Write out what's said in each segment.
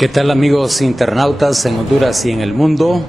¿Qué tal amigos internautas en Honduras y en el mundo?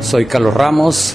Soy Carlos Ramos,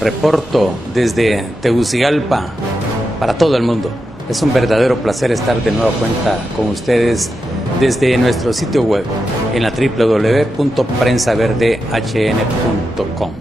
reporto desde Tegucigalpa para todo el mundo. Es un verdadero placer estar de nueva cuenta con ustedes desde nuestro sitio web en la www.prensaverdehn.com.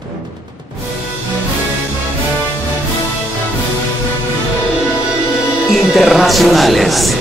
Internacionales.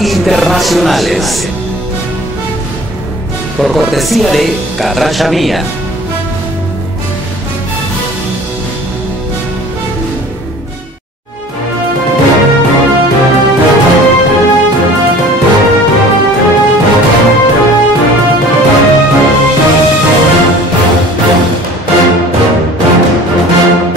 Internacionales. Por cortesía de Catracha Mía.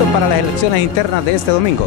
¿Listo para las elecciones internas de este domingo?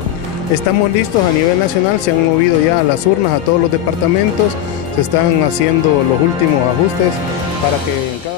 Estamos listos a nivel nacional, se han movido ya las urnas a todos los departamentos, se están haciendo los últimos ajustes para que en cada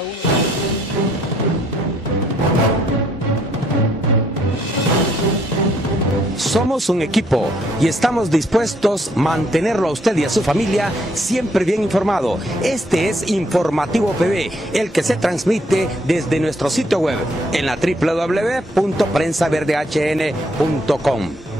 Somos un equipo y estamos dispuestos a mantenerlo a usted y a su familia siempre bien informado. Este es Informativo PB, el que se transmite desde nuestro sitio web en la www.prensaverdehn.com.